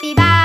Happy Bye!